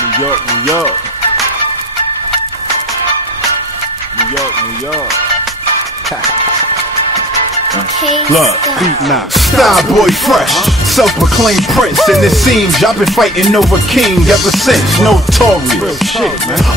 York, New York. New York, New York. Look, Beat now. Style boy fresh, self-proclaimed prince, and it seems y'all been fighting over king ever since. Notorious. Shit.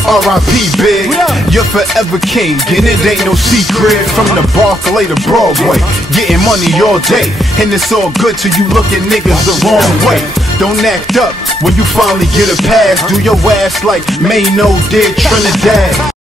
R.I.P. Big, you're forever king, and it ain't no secret. From the Barclay to Broadway, getting money all day, and it's all good till you look at niggas the wrong way. Don't act up when you finally get a pass. Do your ass like Mayno did Trinidad.